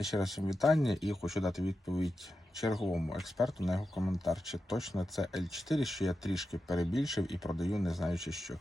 Ще раз всім вітання і хочу дати відповідь черговому експерту на його коментар, чи точно це L4, що я трішки перебільшив і продаю, не знаючи що.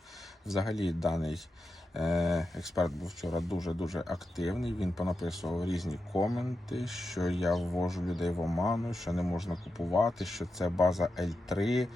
Взагалі, даний е, експерт був вчора дуже-дуже активний. Він понаписував різні коменти, що я ввожу людей в оману, що не можна купувати, що це база L3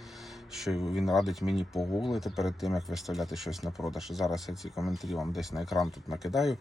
що він радить мені погуглити перед тим, як виставляти щось на продаж. Зараз я ці коментарі вам десь на екран тут накидаю.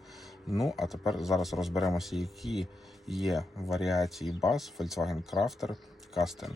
Ну, а тепер зараз розберемося, які є варіації баз Volkswagen Crafter Custom.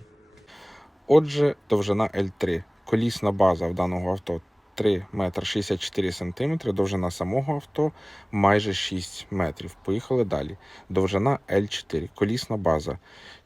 Отже, довжина L3. Колісна база в даного авто 3 метр 64 сантиметри, довжина самого авто майже 6 метрів. Поїхали далі. Довжина L4. Колісна база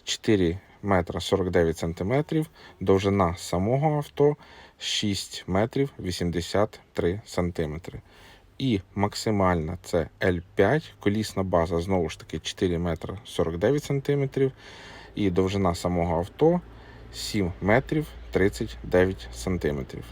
4 метра 49 сантиметрів, довжина самого авто 6 метрів 83 сантиметри. І максимальна це L5, колісна база знову ж таки 4 метри 49 сантиметрів. І довжина самого авто 7 метрів 39 сантиметрів.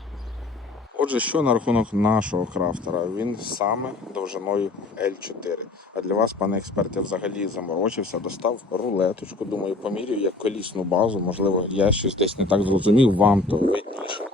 Отже, що на рахунок нашого крафтера? Він саме довжиною L4. А для вас, пане експерт, я взагалі заморочився, достав рулеточку, думаю, поміряю як колісну базу. Можливо, я щось десь не так зрозумів, вам то видніше.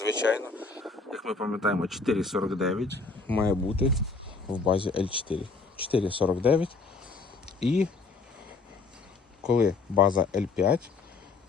Звичайно, як ми пам'ятаємо, 4,49 має бути в базі L4. 4,49. І коли база L5,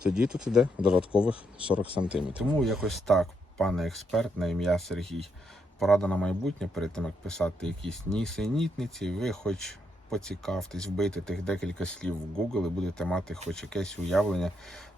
тоді тут іде додаткових 40 см. Тому якось так, пане експерт, на ім'я Сергій. Порада на майбутнє, перед тим як писати якісь нісенітниці, ви хоч поцікавтесь, вбити тих декілька слів в Google і будете мати хоч якесь уявлення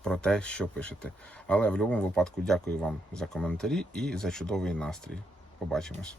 про те, що пишете. Але в будь-якому випадку дякую вам за коментарі і за чудовий настрій. Побачимось.